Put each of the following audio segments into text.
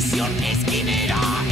Visión esquinera.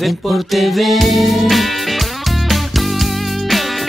Deporte B.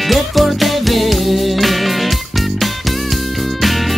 Deporte B.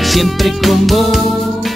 Siempre con vos.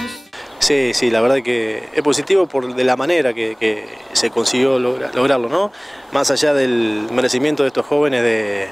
Sí, sí, la verdad que es positivo por de la manera que, que se consiguió logra- lograrlo, ¿no? Más allá del merecimiento de estos jóvenes de,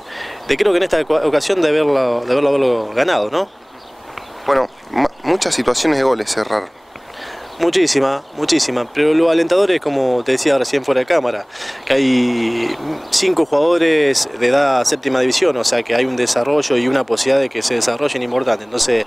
de creo que en esta ocasión de haberlo, de haberlo, haberlo ganado, ¿no? Bueno, muchas situaciones de goles cerrar. Muchísima, muchísima. Pero lo alentador es, como te decía recién fuera de cámara, que hay cinco jugadores de edad séptima división, o sea que hay un desarrollo y una posibilidad de que se desarrollen importante. Entonces,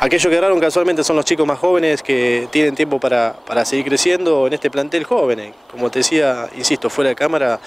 aquellos que agarraron casualmente son los chicos más jóvenes que tienen tiempo para, para seguir creciendo en este plantel joven. Como te decía, insisto, fuera de cámara,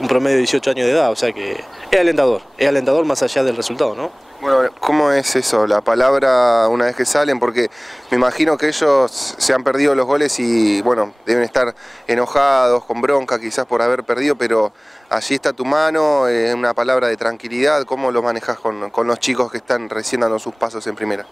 un promedio de 18 años de edad, o sea que es alentador, es alentador más allá del resultado, ¿no? Bueno, ¿cómo es eso? La palabra una vez que salen, porque me imagino que ellos se han perdido los goles y, bueno, deben estar enojados, con bronca quizás por haber perdido, pero allí está tu mano, es una palabra de tranquilidad. ¿Cómo lo manejas con, los chicos que están recién dando sus pasos en primera?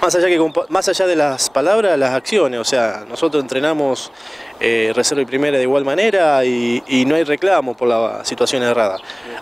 Más allá, que, más allá de las palabras, las acciones, o sea, nosotros entrenamos eh, reserva y primera de igual manera y, y no hay reclamo por la situación errada.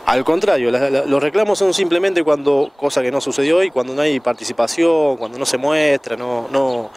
Al contrario, los reclamos son simplemente cuando, cosa que no sucedió hoy, cuando no hay participación, cuando no se muestra, no, no,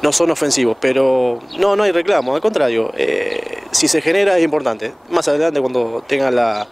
no son ofensivos, pero no, no hay reclamo, al contrario, eh, si se genera es importante. Más adelante cuando tengan la,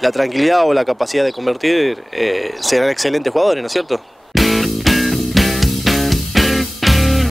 la tranquilidad o la capacidad de convertir, eh, serán excelentes jugadores, ¿no es cierto?